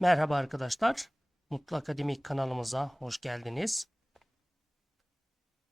Merhaba arkadaşlar. Mutlu Akademik kanalımıza hoş geldiniz.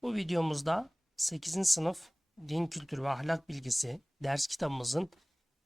Bu videomuzda 8. sınıf Din Kültürü ve Ahlak Bilgisi ders kitabımızın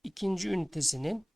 ikinci ünitesinin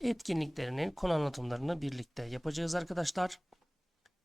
etkinliklerini, konu anlatımlarını birlikte yapacağız arkadaşlar.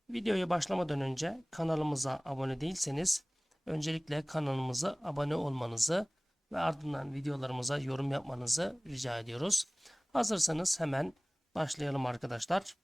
Videoya başlamadan önce kanalımıza abone değilseniz öncelikle kanalımıza abone olmanızı ve ardından videolarımıza yorum yapmanızı rica ediyoruz. Hazırsanız hemen başlayalım arkadaşlar.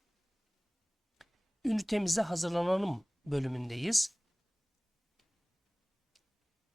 Ünitemize hazırlanalım bölümündeyiz.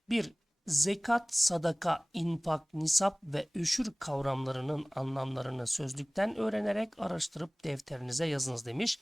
1. Zekat, sadaka, infak, nisap ve üşür kavramlarının anlamlarını sözlükten öğrenerek araştırıp defterinize yazınız demiş.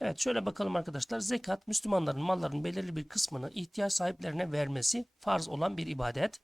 Evet şöyle bakalım arkadaşlar. Zekat Müslümanların mallarının belirli bir kısmını ihtiyaç sahiplerine vermesi farz olan bir ibadet.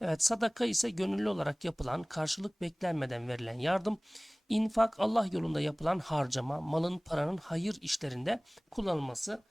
Evet sadaka ise gönüllü olarak yapılan karşılık beklenmeden verilen yardım. İnfak Allah yolunda yapılan harcama, malın paranın hayır işlerinde kullanılması.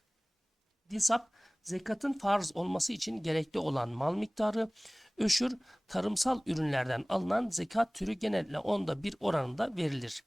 Nisap zekatın farz olması için gerekli olan mal miktarı. Öşür tarımsal ürünlerden alınan zekat türü genellikle onda bir oranında verilir.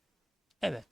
Evet.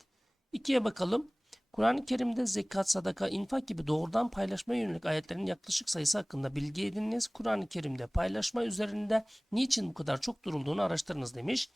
İkiye bakalım. Kur'an-ı Kerim'de zekat, sadaka, infak gibi doğrudan paylaşma yönelik ayetlerin yaklaşık sayısı hakkında bilgi edininiz. Kur'an-ı Kerim'de paylaşma üzerinde niçin bu kadar çok durulduğunu araştırınız demiş.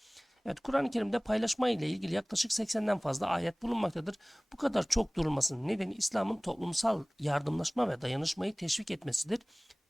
Evet Kur'an-ı Kerim'de paylaşma ile ilgili yaklaşık 80'den fazla ayet bulunmaktadır. Bu kadar çok durulmasının nedeni İslam'ın toplumsal yardımlaşma ve dayanışmayı teşvik etmesidir.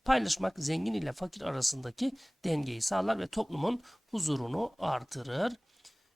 Paylaşmak zengin ile fakir arasındaki dengeyi sağlar ve toplumun huzurunu artırır.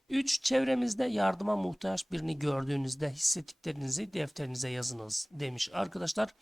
3. Çevremizde yardıma muhtaç birini gördüğünüzde hissettiklerinizi defterinize yazınız demiş arkadaşlar.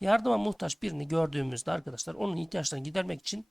Yardıma muhtaç birini gördüğümüzde arkadaşlar onun ihtiyaçlarını gidermek için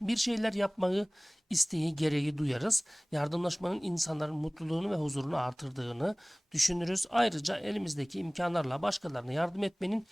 bir şeyler yapmayı isteği gereği duyarız. Yardımlaşmanın insanların mutluluğunu ve huzurunu artırdığını düşünürüz. Ayrıca elimizdeki imkanlarla başkalarına yardım etmenin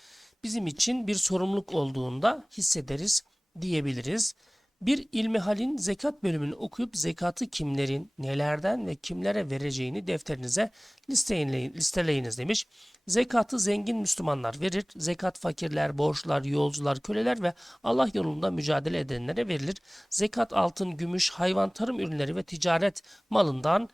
bizim için bir sorumluluk olduğunda hissederiz diyebiliriz. Bir ilmihalin zekat bölümünü okuyup zekatı kimlerin, nelerden ve kimlere vereceğini defterinize listeleyin, listeleyiniz demiş. Zekatı zengin Müslümanlar verir. Zekat fakirler, borçlar, yolcular, köleler ve Allah yolunda mücadele edenlere verilir. Zekat altın, gümüş, hayvan, tarım ürünleri ve ticaret malından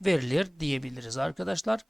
verilir diyebiliriz arkadaşlar.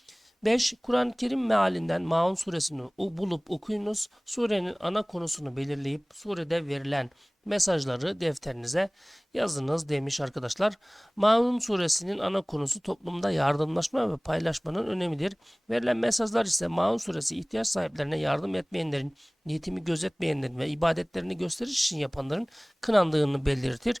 5. Kur'an-ı Kerim mealinden Maun suresini bulup okuyunuz. Surenin ana konusunu belirleyip surede verilen mesajları defterinize yazınız demiş arkadaşlar. Maun suresinin ana konusu toplumda yardımlaşma ve paylaşmanın önemidir. Verilen mesajlar ise Maun suresi ihtiyaç sahiplerine yardım etmeyenlerin, yetimi gözetmeyenlerin ve ibadetlerini gösteriş için yapanların kınandığını belirtir.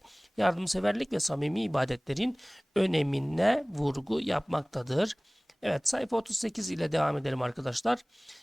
Yardımseverlik ve samimi ibadetlerin önemine vurgu yapmaktadır. Evet sayfa 38 ile devam edelim arkadaşlar.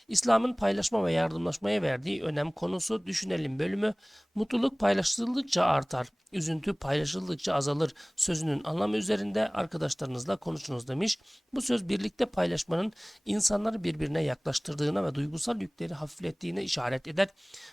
İslam'ın paylaşma ve yardımlaşmaya verdiği önem konusu düşünelim bölümü. Mutluluk paylaşıldıkça artar, üzüntü paylaşıldıkça azalır. Sözünün anlamı üzerinde arkadaşlarınızla konuşunuz demiş. Bu söz birlikte paylaşmanın insanları birbirine yaklaştırdığına ve duygusal yükleri hafiflettiğine işaret eder.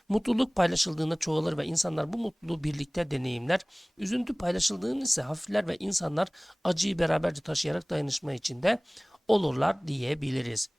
Mutluluk paylaşıldığında çoğalır ve insanlar bu mutluluğu birlikte deneyimler. Üzüntü paylaşıldığında ise hafifler ve insanlar acıyı beraberce taşıyarak dayanışma içinde olurlar diyebiliriz.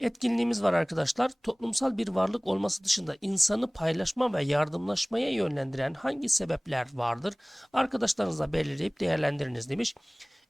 Etkinliğimiz var arkadaşlar. Toplumsal bir varlık olması dışında insanı paylaşma ve yardımlaşmaya yönlendiren hangi sebepler vardır? Arkadaşlarınızla belirleyip değerlendiriniz demiş.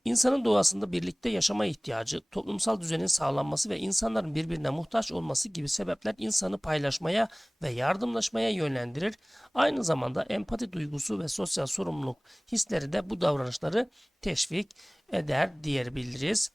İnsanın doğasında birlikte yaşama ihtiyacı, toplumsal düzenin sağlanması ve insanların birbirine muhtaç olması gibi sebepler insanı paylaşmaya ve yardımlaşmaya yönlendirir. Aynı zamanda empati duygusu ve sosyal sorumluluk hisleri de bu davranışları teşvik eder diyebiliriz.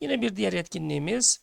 Yine bir diğer etkinliğimiz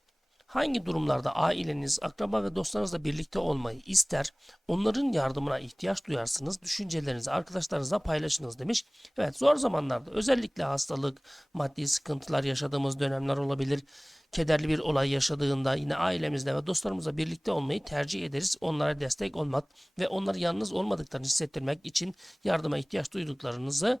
hangi durumlarda aileniz, akraba ve dostlarınızla birlikte olmayı ister, onların yardımına ihtiyaç duyarsınız, düşüncelerinizi arkadaşlarınızla paylaşınız demiş. Evet zor zamanlarda özellikle hastalık, maddi sıkıntılar yaşadığımız dönemler olabilir. Kederli bir olay yaşadığında yine ailemizle ve dostlarımızla birlikte olmayı tercih ederiz. Onlara destek olmak ve onları yalnız olmadıklarını hissettirmek için yardıma ihtiyaç duyduklarınızı,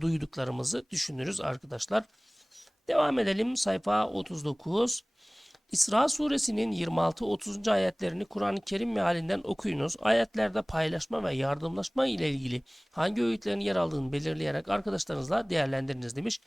duyduklarımızı düşünürüz arkadaşlar. Devam edelim sayfa 39. İsra suresinin 26-30. ayetlerini Kur'an-ı Kerim mealinden okuyunuz. Ayetlerde paylaşma ve yardımlaşma ile ilgili hangi öğütlerin yer aldığını belirleyerek arkadaşlarınızla değerlendiriniz demiş.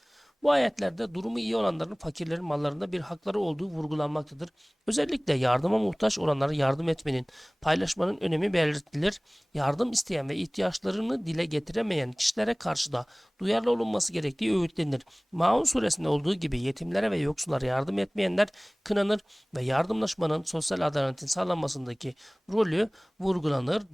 Bu ayetlerde durumu iyi olanların fakirlerin mallarında bir hakları olduğu vurgulanmaktadır. Özellikle yardıma muhtaç olanlara yardım etmenin, paylaşmanın önemi belirtilir. Yardım isteyen ve ihtiyaçlarını dile getiremeyen kişilere karşı da duyarlı olunması gerektiği öğütlenir. Maun suresinde olduğu gibi yetimlere ve yoksullara yardım etmeyenler kınanır ve yardımlaşmanın sosyal adaletin sağlanmasındaki rolü vurgulanır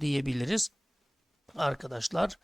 diyebiliriz arkadaşlar.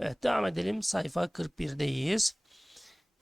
Evet devam edelim. Sayfa 41'deyiz.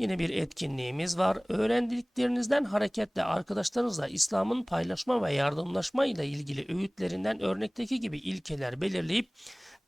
Yine bir etkinliğimiz var. Öğrendiklerinizden hareketle arkadaşlarınızla İslam'ın paylaşma ve yardımlaşma ile ilgili öğütlerinden örnekteki gibi ilkeler belirleyip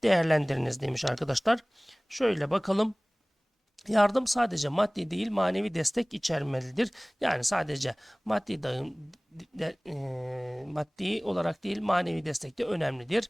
değerlendiriniz demiş arkadaşlar. Şöyle bakalım. Yardım sadece maddi değil manevi destek içermelidir. Yani sadece maddi dağım, de, e, maddi olarak değil manevi destek de önemlidir.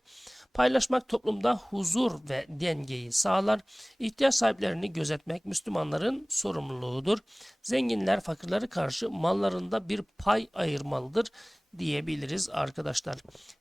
Paylaşmak toplumda huzur ve dengeyi sağlar. İhtiyaç sahiplerini gözetmek Müslümanların sorumluluğudur. Zenginler fakirlere karşı mallarında bir pay ayırmalıdır diyebiliriz arkadaşlar.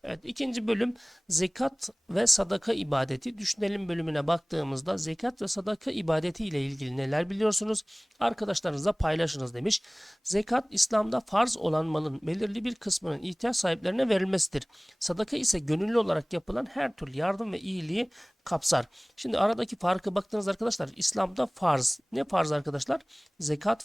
Evet ikinci bölüm zekat ve sadaka ibadeti. Düşünelim bölümüne baktığımızda zekat ve sadaka ibadeti ile ilgili neler biliyorsunuz? Arkadaşlarınızla paylaşınız demiş. Zekat İslam'da farz olan malın belirli bir kısmının ihtiyaç sahiplerine verilmesidir. Sadaka ise gönüllü olarak yapılan her türlü yardım ve iyiliği kapsar. Şimdi aradaki farkı baktığınız arkadaşlar İslam'da farz. Ne farz arkadaşlar? Zekat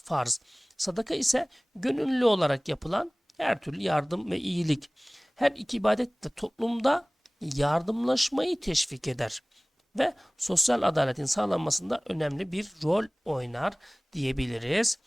farz. Sadaka ise gönüllü olarak yapılan her türlü yardım ve iyilik. Her iki ibadet de toplumda yardımlaşmayı teşvik eder ve sosyal adaletin sağlanmasında önemli bir rol oynar diyebiliriz.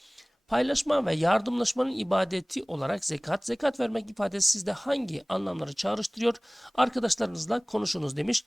Paylaşma ve yardımlaşmanın ibadeti olarak zekat. Zekat vermek ifadesi sizde hangi anlamları çağrıştırıyor? Arkadaşlarınızla konuşunuz demiş.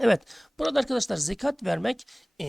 Evet, burada arkadaşlar zekat vermek e,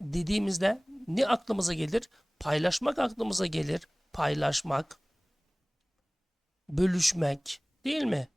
dediğimizde ne aklımıza gelir? Paylaşmak aklımıza gelir. Paylaşmak, bölüşmek değil mi?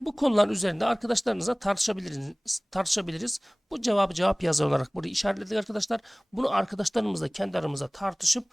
Bu konular üzerinde arkadaşlarınıza tartışabiliriz. tartışabiliriz. Bu cevabı cevap yazı olarak burada işaretledik arkadaşlar. Bunu arkadaşlarımızla kendi aramızda tartışıp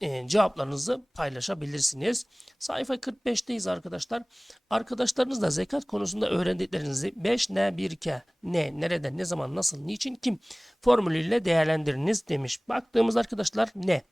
e, cevaplarınızı paylaşabilirsiniz. Sayfa 45'teyiz arkadaşlar. Arkadaşlarınızla zekat konusunda öğrendiklerinizi 5 ne 1 k ne nereden ne zaman nasıl niçin kim formülüyle değerlendiriniz demiş. Baktığımız arkadaşlar ne?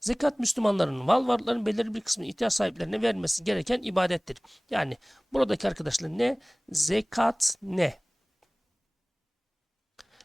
Zekat Müslümanların mal varlıkların belirli bir kısmını ihtiyaç sahiplerine vermesi gereken ibadettir. Yani buradaki arkadaşlar ne? Zekat ne?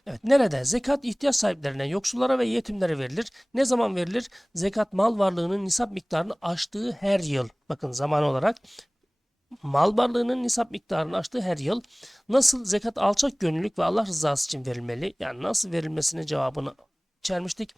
Evet nerede? Zekat ihtiyaç sahiplerine, yoksullara ve yetimlere verilir. Ne zaman verilir? Zekat mal varlığının nisap miktarını aştığı her yıl. Bakın zaman olarak mal varlığının nisap miktarını aştığı her yıl nasıl zekat alçak gönüllülük ve Allah rızası için verilmeli? Yani nasıl verilmesine cevabını içermiştik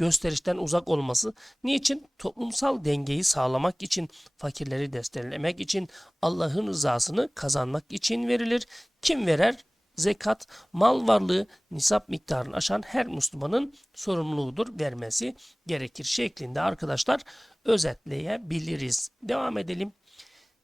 gösterişten uzak olması. Niçin? Toplumsal dengeyi sağlamak için, fakirleri desteklemek için, Allah'ın rızasını kazanmak için verilir. Kim verer? Zekat, mal varlığı, nisap miktarını aşan her Müslümanın sorumluluğudur vermesi gerekir şeklinde arkadaşlar özetleyebiliriz. Devam edelim.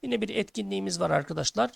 Yine bir etkinliğimiz var arkadaşlar.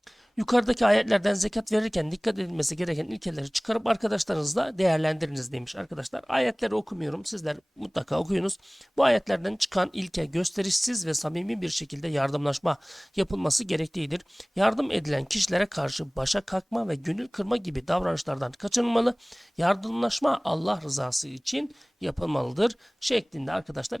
Yukarıdaki ayetlerden zekat verirken dikkat edilmesi gereken ilkeleri çıkarıp arkadaşlarınızla değerlendiriniz demiş arkadaşlar. Ayetleri okumuyorum. Sizler mutlaka okuyunuz. Bu ayetlerden çıkan ilke gösterişsiz ve samimi bir şekilde yardımlaşma yapılması gerektiğidir. Yardım edilen kişilere karşı başa kalkma ve gönül kırma gibi davranışlardan kaçınılmalı. Yardımlaşma Allah rızası için yapılmalıdır şeklinde arkadaşlar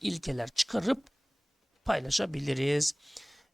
ilkeler çıkarıp paylaşabiliriz.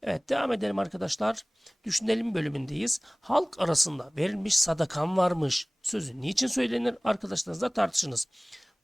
Evet devam edelim arkadaşlar. Düşünelim bölümündeyiz. Halk arasında verilmiş sadakam varmış. Sözü niçin söylenir? Arkadaşlarınızla tartışınız.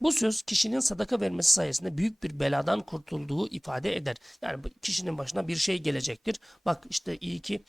Bu söz kişinin sadaka vermesi sayesinde büyük bir beladan kurtulduğu ifade eder. Yani kişinin başına bir şey gelecektir. Bak işte iyi ki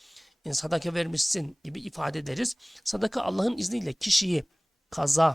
sadaka vermişsin gibi ifade ederiz. Sadaka Allah'ın izniyle kişiyi kaza,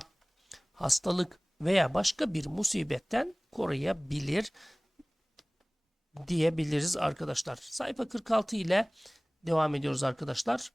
hastalık veya başka bir musibetten koruyabilir diyebiliriz arkadaşlar. Sayfa 46 ile devam ediyoruz arkadaşlar.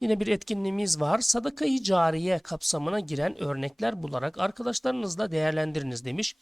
Yine bir etkinliğimiz var. Sadaka-i cariye kapsamına giren örnekler bularak arkadaşlarınızla değerlendiriniz demiş.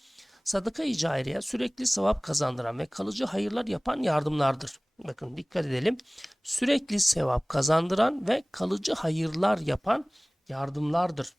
Sadaka-i cariye sürekli sevap kazandıran ve kalıcı hayırlar yapan yardımlardır. Bakın dikkat edelim. Sürekli sevap kazandıran ve kalıcı hayırlar yapan yardımlardır.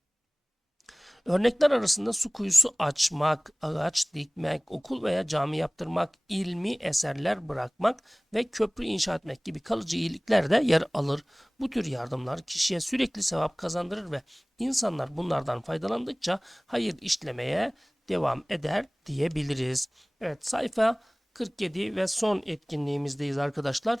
Örnekler arasında su kuyusu açmak, ağaç dikmek, okul veya cami yaptırmak, ilmi eserler bırakmak ve köprü inşa etmek gibi kalıcı iyilikler de yer alır. Bu tür yardımlar kişiye sürekli sevap kazandırır ve insanlar bunlardan faydalandıkça hayır işlemeye devam eder diyebiliriz. Evet sayfa 47 ve son etkinliğimizdeyiz arkadaşlar.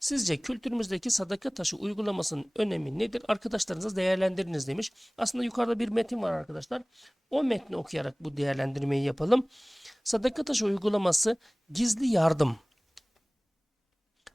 Sizce kültürümüzdeki sadaka taşı uygulamasının önemi nedir? Arkadaşlarınızla değerlendiriniz demiş. Aslında yukarıda bir metin var arkadaşlar. O metni okuyarak bu değerlendirmeyi yapalım. Sadaka taşı uygulaması gizli yardım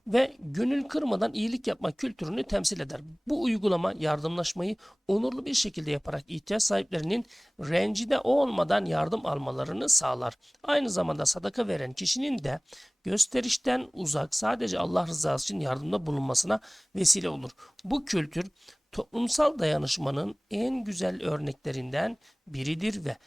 ve gönül kırmadan iyilik yapma kültürünü temsil eder. Bu uygulama yardımlaşmayı onurlu bir şekilde yaparak ihtiyaç sahiplerinin rencide olmadan yardım almalarını sağlar. Aynı zamanda sadaka veren kişinin de gösterişten uzak sadece Allah rızası için yardımda bulunmasına vesile olur. Bu kültür toplumsal dayanışmanın en güzel örneklerinden biridir ve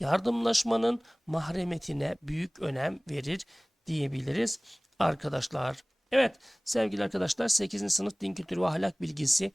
yardımlaşmanın mahremetine büyük önem verir diyebiliriz arkadaşlar. Evet sevgili arkadaşlar 8. sınıf din kültürü ve ahlak bilgisi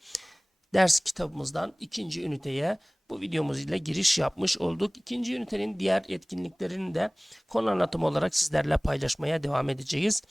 ders kitabımızdan ikinci üniteye bu videomuz ile giriş yapmış olduk. İkinci ünitenin diğer etkinliklerini de konu anlatımı olarak sizlerle paylaşmaya devam edeceğiz.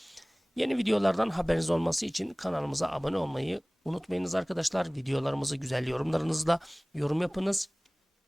Yeni videolardan haberiniz olması için kanalımıza abone olmayı unutmayınız arkadaşlar. Videolarımızı güzel yorumlarınızla yorum yapınız.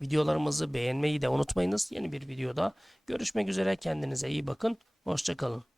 Videolarımızı beğenmeyi de unutmayınız. Yeni bir videoda görüşmek üzere. Kendinize iyi bakın. Hoşçakalın.